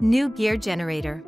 New Gear Generator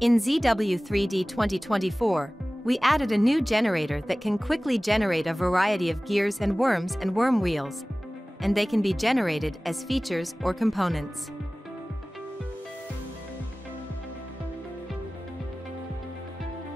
In ZW3D 2024, we added a new generator that can quickly generate a variety of gears and worms and worm wheels, and they can be generated as features or components.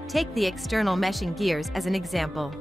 Take the external meshing gears as an example.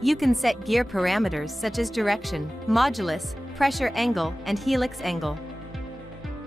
You can set gear parameters such as direction, modulus, pressure angle, and helix angle.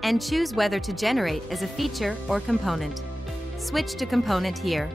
And choose whether to generate as a feature or component. Switch to component here.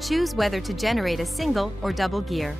Choose whether to generate a single or double gear.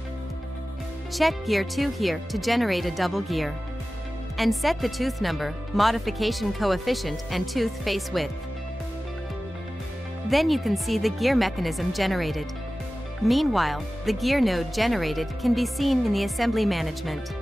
Check Gear 2 here to generate a double gear. And set the tooth number, modification coefficient and tooth face width. Then you can see the gear mechanism generated. Meanwhile, the gear node generated can be seen in the assembly management.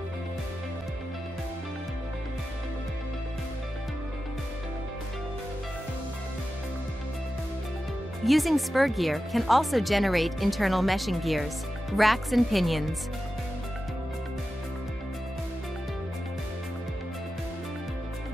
Using spur gear can also generate internal meshing gears, racks and pinions.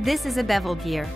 This is a bevel gear.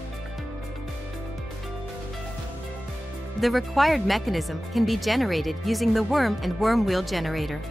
The required mechanism can be generated using the worm and worm wheel generator.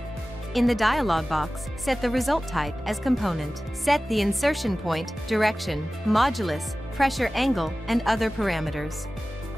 In the dialog box, set the result type as component. Set the insertion point, direction, modulus, pressure angle, and other parameters.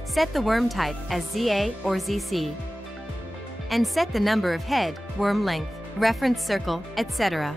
Set the worm type as ZA or ZC. And set the number of head, worm length, reference circle, etc.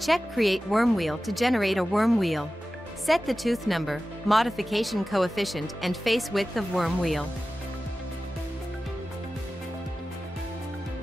Check Create Worm Wheel to generate a worm wheel. Set the tooth number, modification coefficient and face width of worm wheel.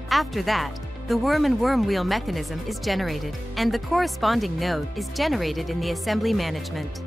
After that, the worm and worm wheel mechanism is generated, and the corresponding node is generated in the assembly management.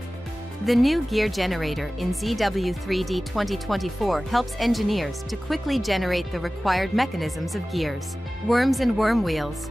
The new gear generator in ZW3D 2024 helps engineers to quickly generate the required mechanisms of gears, worms and worm wheels,